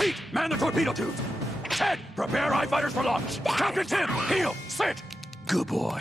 Pete, man the torpedo tubes. Ted, prepare eye fighters for launch. Captain Tim, heel, sit. Good boy.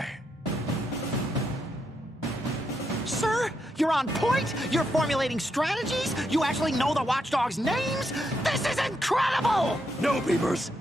Sir, you're on point. You're formulating strategies. You actually know the watchdogs' names. This is incredible. No, Peepers.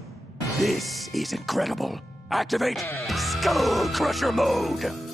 This is incredible. Activate Skullcrusher mode.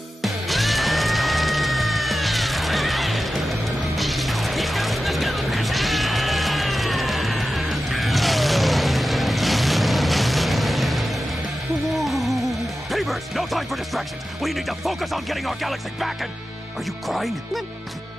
Peepers, no time for distractions. We need to focus on getting our galaxy back and... Are you crying?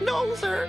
No, sir.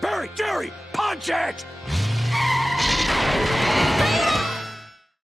Barry, Jerry, punch it!